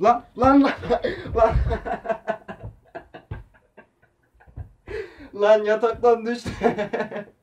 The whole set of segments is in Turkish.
Lan lan lan lan. lan yataktan düştü.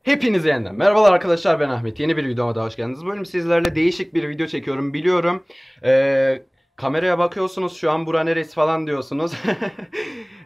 Hepinize yeniden merhabalar arkadaşlar ben Ahmet. Yeni bir videoma daha hoş geldiniz. Bugün sizlerle değişik bir video çekiyorum biliyorum. Ee, kameraya bakıyorsunuz şu an bura neresi falan diyorsunuz.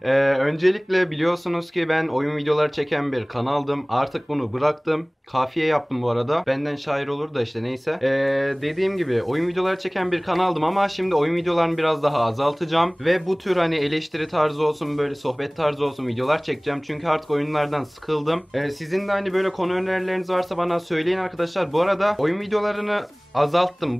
Ee, öncelikle biliyorsunuz ki ben oyun videoları çeken bir kanaldım. Artık bunu bıraktım. Kafiye yaptım bu arada. Benden şair olur da işte neyse. Ee, dediğim gibi oyun videoları çeken bir kanaldım ama şimdi oyun videolarını biraz daha azaltacağım. Ve bu tür hani eleştiri tarzı olsun böyle sohbet tarzı olsun videolar çekeceğim. Çünkü artık oyunlardan sıkıldım. Ee, sizin de hani böyle konu önerileriniz varsa bana söyleyin arkadaşlar. Bu arada oyun videolarını azalttım,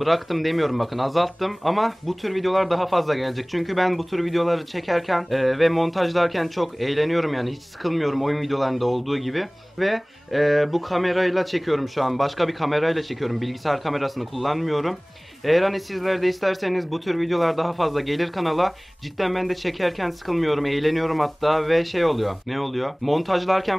bıraktım demiyorum bakın azalttım ama bu tür videolar daha fazla gelecek. Çünkü ben bu tür videoları çekerken e, ve montajlarken çok eğleniyorum yani hiç sıkılmıyorum oyun videolarında olduğu gibi. Ve e, bu kamerayla çekiyorum şu an. Başka bir kamerayla çekiyorum. Bilgisayar kamerasını kullanmıyorum. Eğer hani sizler de isterseniz bu tür videolar daha fazla gelir kanala. Cidden ben de çekerken sıkılmıyorum, eğleniyorum hatta ve şey oluyor. Ne oluyor? Montajlarken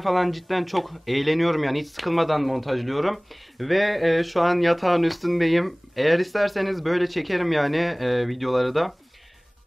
falan cidden çok eğleniyorum yani hiç sıkılmadan montajlıyorum. Ve e, şu an yatağın üstündeyim. Eğer isterseniz böyle çekerim yani e, videoları da.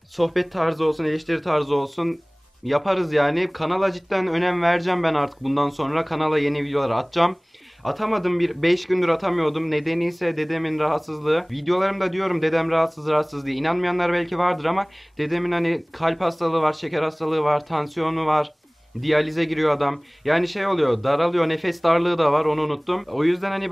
Sohbet tarzı olsun, eleştiri tarzı olsun yaparız yani. Kanala cidden önem vereceğim ben artık bundan sonra. Kanala yeni videolar atacağım. Atamadım bir 5 gündür atamıyordum. Nedeni ise dedemin rahatsızlığı. Videolarımda diyorum dedem rahatsız rahatsız diye. İnanmayanlar belki vardır ama dedemin hani kalp hastalığı var, şeker hastalığı var, tansiyonu var. Diyalize giriyor adam. Yani şey oluyor daralıyor nefes darlığı da var onu unuttum. O yüzden hani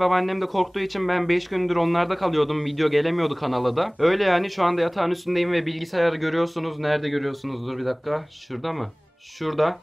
babaannem de korktuğu için ben 5 gündür onlarda kalıyordum. Video gelemiyordu kanala da. Öyle yani şu anda yatağın üstündeyim ve bilgisayarı görüyorsunuz. Nerede görüyorsunuz? Dur bir dakika. Şurada mı? Şurada.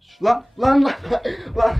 Şu- Lan lan lan lan.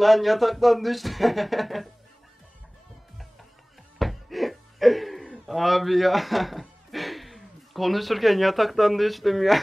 lan yataktan düştü. Abi ya. Konuşurken yataktan düştüm ya.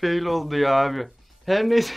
Fail oldu ya abi. Her neyse.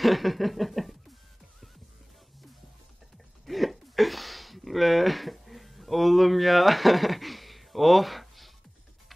Ve oğlum ya. of.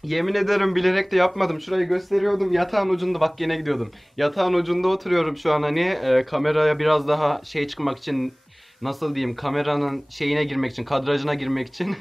Yemin ederim bilerek de yapmadım. Şurayı gösteriyordum. Yatağın ucunda bak yine gidiyordum. Yatağın ucunda oturuyorum şu an hani e, kameraya biraz daha şey çıkmak için nasıl diyeyim kameranın şeyine girmek için kadrajına girmek için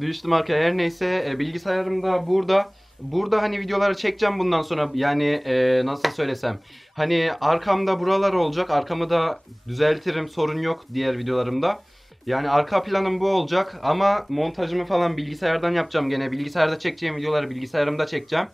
düştüm arkaya her neyse e, bilgisayarım da burada. Burada hani videoları çekeceğim bundan sonra. Yani e, nasıl söylesem. Hani arkamda buralar olacak. Arkamı da düzeltirim sorun yok diğer videolarımda. Yani arka planım bu olacak. Ama montajımı falan bilgisayardan yapacağım gene. Bilgisayarda çekeceğim videoları bilgisayarımda çekeceğim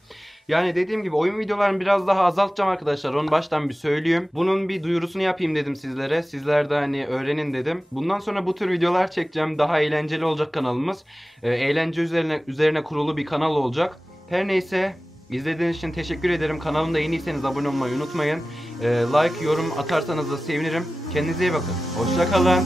yani dediğim gibi oyun videolarını biraz daha azaltacağım arkadaşlar. Onu baştan bir söyleyeyim. Bunun bir duyurusunu yapayım dedim sizlere. Sizler de hani öğrenin dedim. Bundan sonra bu tür videolar çekeceğim. Daha eğlenceli olacak kanalımız. Ee, eğlence üzerine üzerine kurulu bir kanal olacak. Her neyse izlediğiniz için teşekkür ederim. Kanalımda yeniyseniz abone olmayı unutmayın. Ee, like, yorum atarsanız da sevinirim. Kendinize iyi bakın. Hoşça kalın.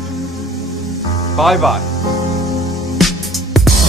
Bay bay.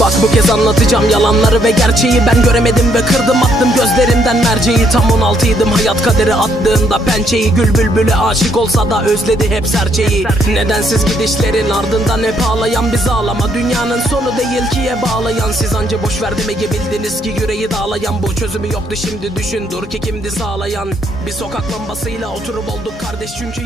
Bak bu kez anlatacağım yalanları ve gerçeği Ben göremedim ve kırdım attım gözlerimden merceği. Tam 16'ydım hayat kaderi attığında pençeyi. Gül bülbüle aşık olsa da özledi hep serçeyi. Nedensiz gidişlerin ardından hep ağlayan biz ağlama. Dünyanın sonu değil kiye bağlayan Siz anca boş ver demeyi bildiniz ki yüreği dağlayan. Bu çözümü yoktu şimdi düşün dur ki kimdi sağlayan? Bir sokak lambasıyla oturup olduk kardeş Çünkü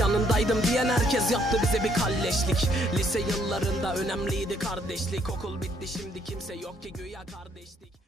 yanındaydım diyen herkes yaptı bize bir kalleşlik. Lise yıllarında önemliydi kardeşlik Okul bitti kimse yok ki güya kardeşlik